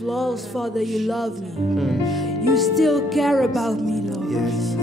flaws, Father, you love me. Hmm. You still care about me, Lord. Yes.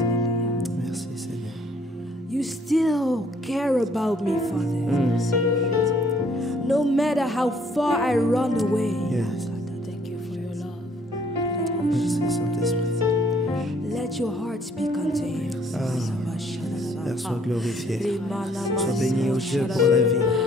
Merci Seigneur. You still care about me, Father. Hmm. No matter how far I run away. Yes. Thank you for your love. Merci Saint-Esprit. Let your heart speak unto him. Ah. Père, sois glorifié. Sois béni, ô Dieu, pour la vie.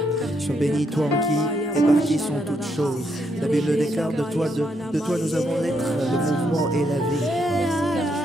Sois béni, toi en qui et par qui sont toutes choses. La Bible déclare de toi, de, de toi nous avons l'être, le mouvement et la vie.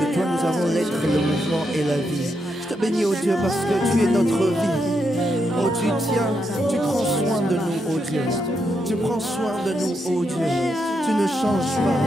De toi nous avons l'être, le mouvement et la vie. Je te bénis, ô Dieu, parce que tu es notre vie. Oh, tu tiens, tu prends soin de nous, ô Dieu. Tu prends soin de nous, ô Dieu. Tu ne changes pas.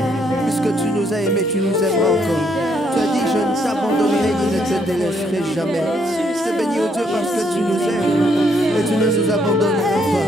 Puisque tu nous as aimés, tu nous aimeras encore. Tu as dit, je ne t'abandonnerai ni ne te délaisserai jamais. Je te bénis, ô Dieu, parce que tu nous aimes et tu ne nous abandonneras pas.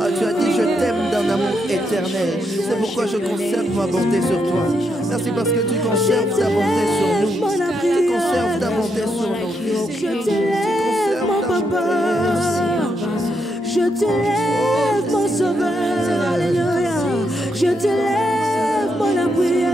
Ah, tu as dit, je t'aime d'un amour éternel. C'est pourquoi je conserve ma bonté sur toi. Merci parce que tu conserves ta bonté sur nous. Tu conserves ta bonté sur vies. Je te lève, mon papa. Je te lève, mon sauveur. Alléluia. Je te lève, mon appui.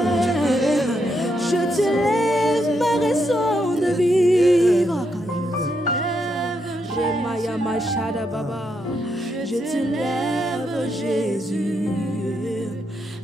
Je te Je te lève, Jésus.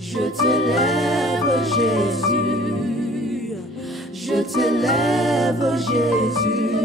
Je te lève, Jésus. Je te lève, Jésus.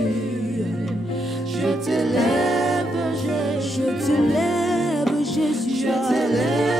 Je te lève, Jésus. Je te lève, Jésus. Je te lève,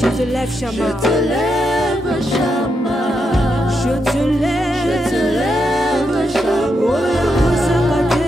je te lève, chama. Je te lève, chama. Je te lève. Je te lève, chama. Oh,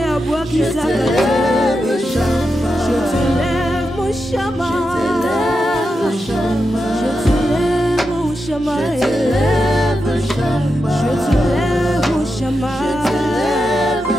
à bois qui sakate. Je te lève, mon chama. Je te lève, mon chama. Je te lève, chama. Je te lève, mon chama. Je te lève,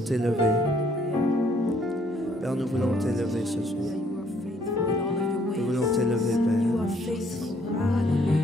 voulons t'élever. Père, nous voulons t'élever ce soir. Nous voulons t'élever, Père.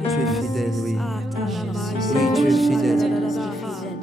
Tu es fidèle, oui. Oui, tu es fidèle.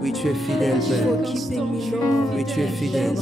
Oui, tu es fidèle, Père. Oui, tu es fidèle.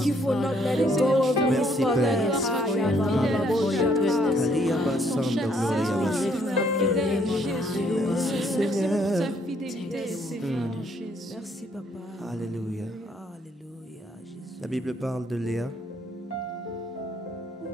Merci. Père. Merci, Seigneur. Merci, Papa. Alléluia. Alléluia. La Bible parle de Léa.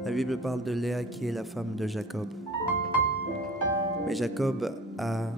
La Bible parle de Léa qui est la femme de Jacob. Mais Jacob a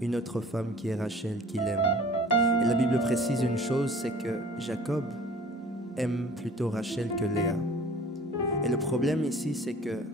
une autre femme qui est Rachel, qui l'aime. Et la Bible précise une chose, c'est que Jacob aime plutôt Rachel que Léa. Et le problème ici, c'est que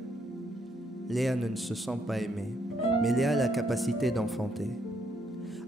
Léa ne se sent pas aimée. Mais Léa a la capacité d'enfanter.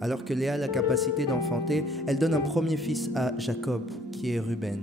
Alors que Léa a la capacité d'enfanter, elle donne un premier fils à Jacob, qui est Ruben.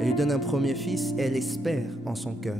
Elle lui donne un premier fils et elle espère en son cœur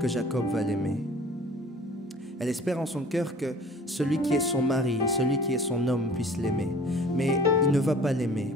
que Jacob va l'aimer. Elle espère en son cœur que celui qui est son mari, celui qui est son homme puisse l'aimer. Mais il ne va pas l'aimer.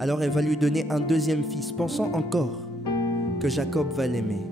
Alors elle va lui donner un deuxième fils, pensant encore que Jacob va l'aimer.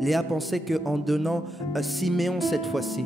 Léa pensait qu'en donnant à Siméon cette fois-ci,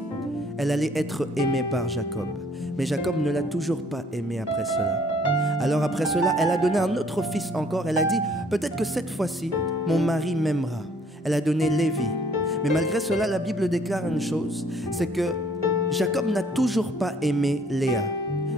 elle allait être aimée par Jacob. Mais Jacob ne l'a toujours pas aimée après cela. Alors après cela, elle a donné un autre fils encore. Elle a dit, peut-être que cette fois-ci, mon mari m'aimera. Elle a donné Lévi. Mais malgré cela, la Bible déclare une chose, c'est que Jacob n'a toujours pas aimé Léa.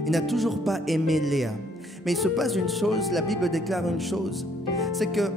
Il n'a toujours pas aimé Léa. Mais il se passe une chose, la Bible déclare une chose, c'est que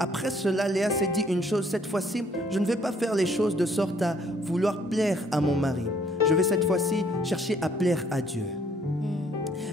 après cela, Léa s'est dit une chose, cette fois-ci, je ne vais pas faire les choses de sorte à vouloir plaire à mon mari. Je vais cette fois-ci chercher à plaire à Dieu.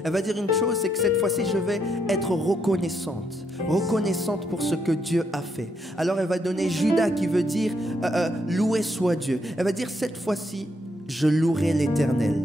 Elle va dire une chose, c'est que cette fois-ci, je vais être reconnaissante. Reconnaissante pour ce que Dieu a fait. Alors elle va donner Judas qui veut dire euh, euh, loué soit Dieu. Elle va dire cette fois-ci, je louerai l'Éternel.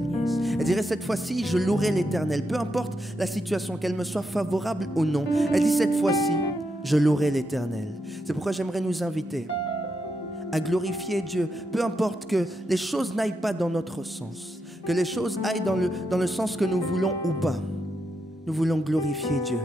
Elle dirait cette fois-ci, je louerai l'Éternel. Peu importe la situation, qu'elle me soit favorable ou non. Elle dit cette fois-ci, je louerai l'Éternel. C'est pourquoi j'aimerais nous inviter à glorifier Dieu, peu importe que les choses n'aillent pas dans notre sens, que les choses aillent dans le, dans le sens que nous voulons ou pas. Nous voulons glorifier Dieu.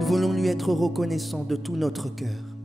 Nous voulons lui être reconnaissants de tout notre cœur.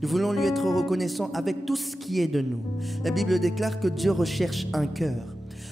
Nous voulons lui être reconnaissants avec tout ce qui est de nous. La Bible déclare que Dieu recherche un cœur.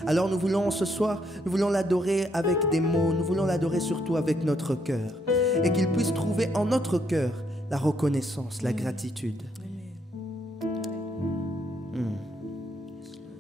Alors nous voulons ce soir, nous voulons l'adorer avec des mots, nous voulons l'adorer surtout avec notre cœur. Et qu'il puisse trouver en notre cœur la reconnaissance, la gratitude.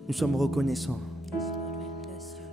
Nous sommes reconnaissants.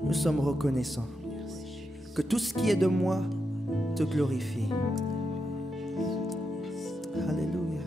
Nous sommes reconnaissants. Que tout ce qui est de moi te glorifie. Alléluia.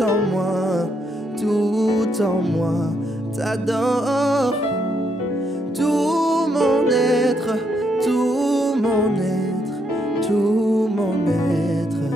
Tout en moi, tout en moi t'adore. Tout mon être, tout mon être, tout mon être,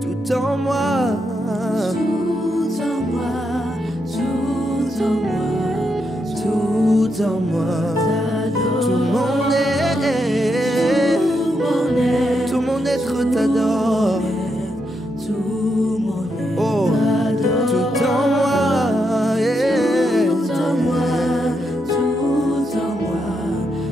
tout en moi. Tout en moi, tout en moi, Tout en moi,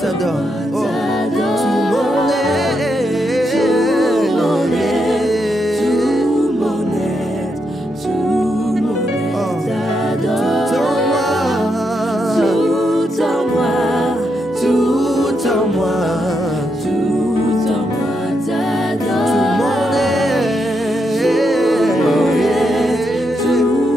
tout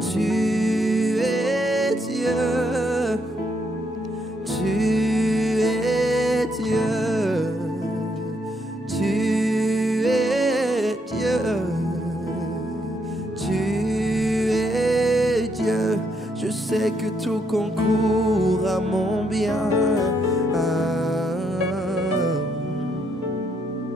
Tu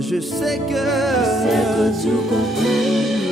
je sais que, je sais que tu comprends.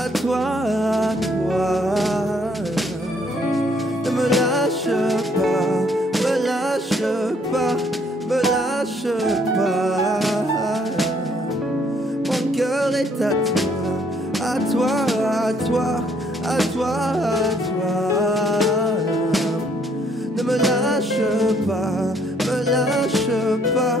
pas, me lâche pas,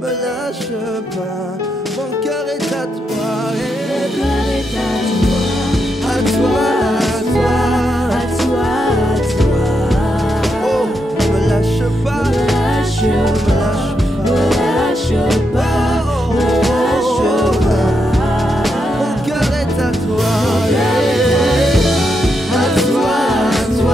me lâche pas.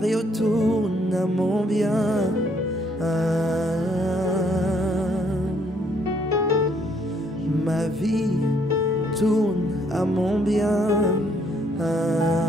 Mario tourne à mon bien. Ah, ma vie tourne à mon bien. Ah,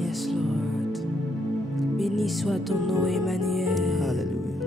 yes, Lord. Béni soit ton nom, Emmanuel. Alléluia.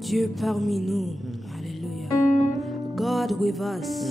Dieu parmi nous. Alléluia. God with us.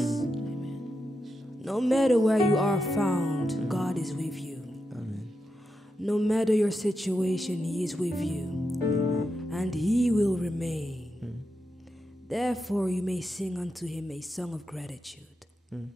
No matter where you are found, mm. God is with you. Amen. No matter your situation, He is with you. And He will remain. Mm. Therefore, you may sing unto Him a song of gratitude. Mm.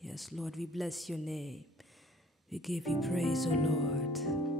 Yes, Lord, we bless your name. We give you praise, O oh Lord.